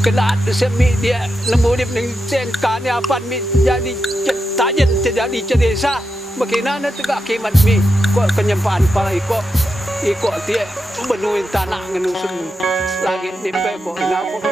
kena semi dia. Nemu dia ning tengka ni apa mi jadi tajen jadi ceresa. Makina na tegak kimat mi kok kenyempaan pala iko iko tie benuin tanah ngenusun lagi di pepo ina kok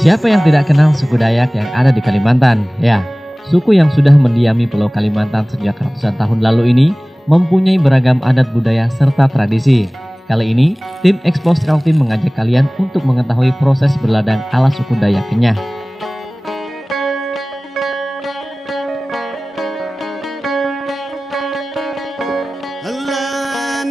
Siapa yang tidak kenal suku Dayak yang ada di Kalimantan? Ya, suku yang sudah mendiami Pulau Kalimantan sejak ratusan tahun lalu ini mempunyai beragam adat budaya serta tradisi. Kali ini, tim Expo Scout Team mengajak kalian untuk mengetahui proses berladang ala suku Dayak Kenyah.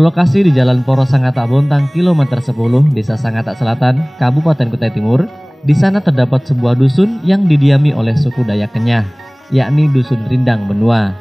Berlokasi di Jalan Poro Sangata Bontang kilometer 10, Desa Sangata Selatan, Kabupaten Kutai Timur, di sana terdapat sebuah dusun yang didiami oleh suku Dayak Kenyah, yakni Dusun Rindang Benua.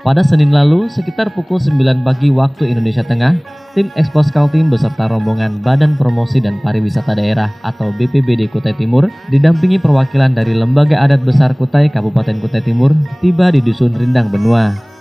Pada Senin lalu, sekitar pukul 9 pagi waktu Indonesia Tengah, tim Expo Scouting beserta rombongan Badan Promosi dan Pariwisata Daerah atau BPBD Kutai Timur didampingi perwakilan dari Lembaga Adat Besar Kutai Kabupaten Kutai Timur tiba di Dusun Rindang Benua.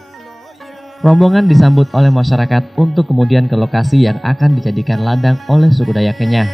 Rombongan disambut oleh masyarakat untuk kemudian ke lokasi yang akan dijadikan ladang oleh suku Dayak Kenyah.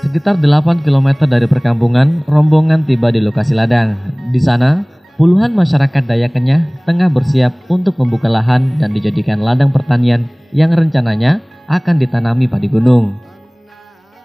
Sekitar 8 km dari perkampungan, rombongan tiba di lokasi ladang. Di sana, puluhan masyarakat Dayak Kenyah tengah bersiap untuk membuka lahan dan dijadikan ladang pertanian yang rencananya akan ditanami padi gunung.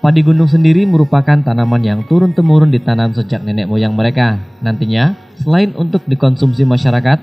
Padi gunung sendiri merupakan tanaman yang turun-temurun ditanam sejak nenek moyang mereka. Nantinya, selain untuk dikonsumsi masyarakat,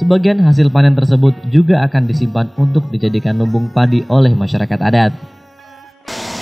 sebagian hasil panen tersebut juga akan disimpan untuk dijadikan lumbung padi oleh masyarakat adat.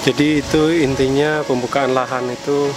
Jadi itu intinya pembukaan lahan itu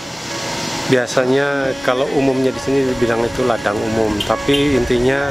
biasanya kalau umumnya di sini dibilang itu ladang umum, tapi intinya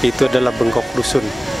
itu adalah bengkok dusun.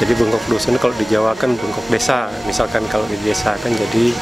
Jadi bengkok dusun kalau di Jawa kan bengkok desa. Misalkan kalau di desa kan jadi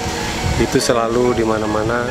itu selalu di mana-mana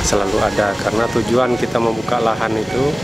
selalu ada karena tujuan kita membuka lahan itu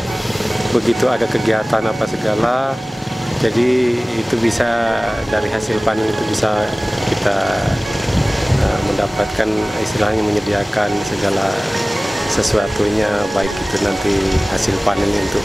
begitu ada kegiatan apa segala jadi itu bisa dari hasil panen itu bisa kita uh, mendapatkan istilahnya menyediakan segala sesuatunya baik itu nanti hasil panen untuk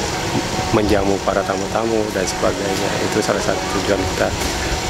menjamu para tamu-tamu dan sebagainya. Itu salah satu tujuan kita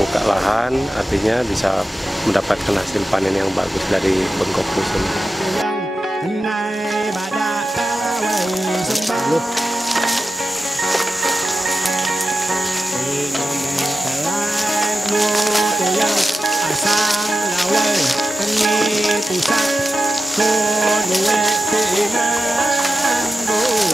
buka lahan artinya bisa mendapatkan hasil panen yang bagus dari bengkok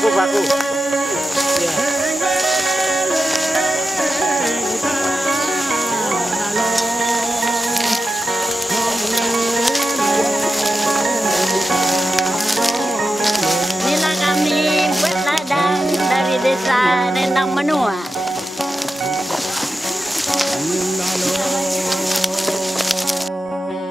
dusun.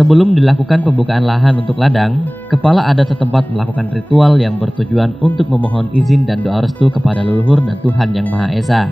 Sebelum dilakukan pembukaan lahan untuk ladang, kepala adat setempat melakukan ritual yang bertujuan untuk memohon izin dan doa restu kepada leluhur dan Tuhan Yang Maha Esa.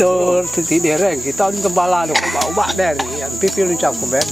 Lur titi dereng kita kepala ubah ubah dari yang pipi lu cak kubek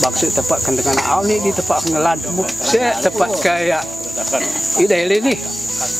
maksud tempat kan dengan aw ni di tempat ngelad se tempat kayak ide ini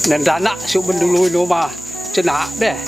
dan dana su bendulu rumah. Cenak deh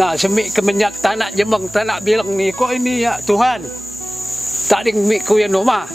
nah semik kemenyak tanah jemeng tanah bilang ni. Kok ini ya Tuhan tak ding mi ku yang rumah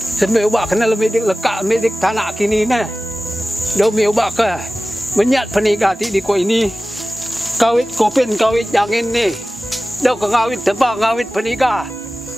semai ubah kena lebih mi dik tanah kini ne do mi ubah ke? Menyat penikah di ko ini kawit kopin kawit yang ini do ke ngawit tempat ngawit penikah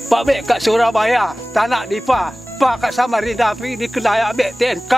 pak bek kat Surabaya tanah dipa pak kat Samarinda pi di kedai abek TNK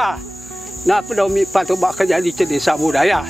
na pedo mi patu bak kejadi di desa budaya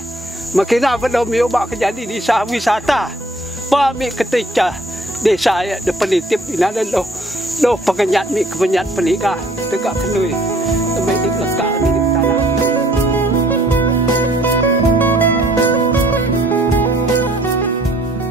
makin apa do mi ubah kejadi di desa wisata? Pa mi ketika desa ya de penitip ina dan do pengenyat mi kepenyat penikah tegak kenui tempat di lekak di tanah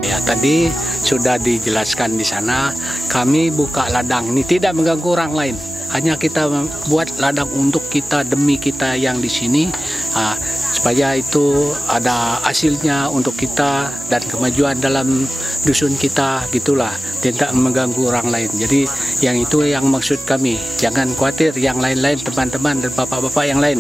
Ya tadi sudah dijelaskan di sana kami buka ladang ini tidak mengganggu orang lain. Hanya kita buat ladang untuk kita demi kita yang di sini. Ah, supaya itu ada hasilnya untuk kita dan kemajuan dalam dusun kita gitulah. Tidak mengganggu orang lain. Jadi yang itu yang maksud kami. Jangan khawatir yang lain-lain teman-teman dan bapak-bapak yang lain.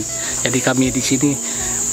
Jadi kami di sini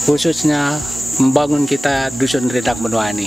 khususnya membangun kita dusun Redang Benua ini.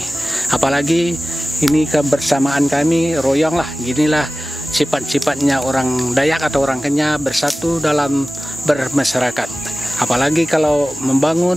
Apalagi ini kebersamaan kami royong lah. Ginilah sifat-sifatnya orang Dayak atau orang Kenya bersatu dalam bermasyarakat. Apalagi kalau membangun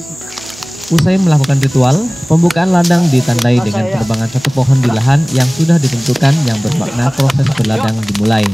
Usai melakukan ritual, pembukaan ladang ditandai dengan penebangan satu pohon di lahan yang sudah ditentukan yang bermakna proses berladang dimulai.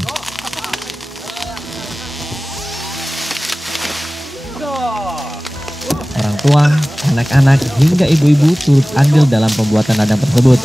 Orang tua, anak-anak, hingga ibu-ibu turut andil dalam pembuatan ladang tersebut.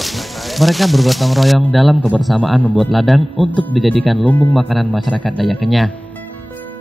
Mereka bergotong royong dalam kebersamaan membuat ladang untuk dijadikan lumbung makanan masyarakat Dayak Kenyah.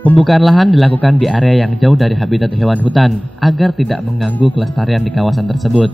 Pembukaan lahan dilakukan di area yang jauh dari habitat hewan hutan agar tidak mengganggu kelestarian di kawasan tersebut.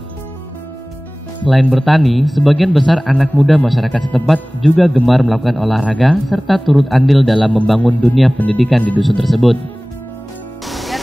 Selain bertani, sebagian besar anak muda masyarakat setempat juga gemar melakukan olahraga serta turut andil dalam membangun dunia pendidikan di dusun tersebut.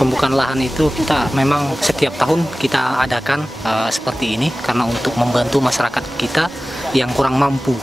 pembukaan lahan itu kita memang setiap tahun kita adakan uh, seperti ini karena untuk membantu masyarakat kita yang kurang mampu.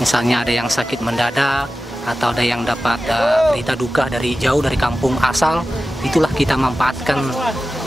Misalnya ada yang sakit mendadak atau ada yang dapat uh, berita duka dari jauh dari kampung asal, itulah kita manfaatkan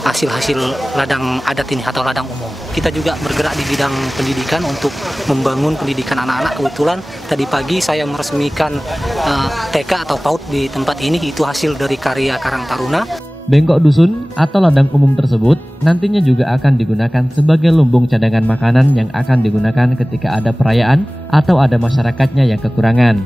hasil-hasil ladang adat ini atau ladang umum. Kita juga bergerak di bidang pendidikan untuk membangun pendidikan anak-anak. Kebetulan tadi pagi saya meresmikan uh, TK atau PAUD di tempat ini itu hasil dari karya Karang Taruna. Bengkok dusun atau ladang umum tersebut nantinya juga akan digunakan sebagai lumbung cadangan makanan yang akan digunakan ketika ada perayaan atau ada masyarakatnya yang kekurangan.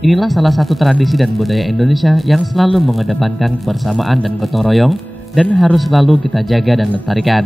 Inilah salah satu tradisi dan budaya Indonesia yang selalu mengedepankan kebersamaan dan gotong royong dan harus selalu kita jaga dan lestarikan.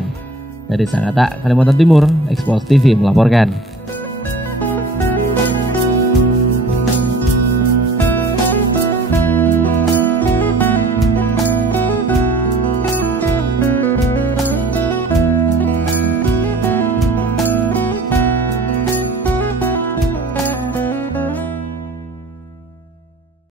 Dari Sangatta, Kalimantan Timur, Expos TV melaporkan.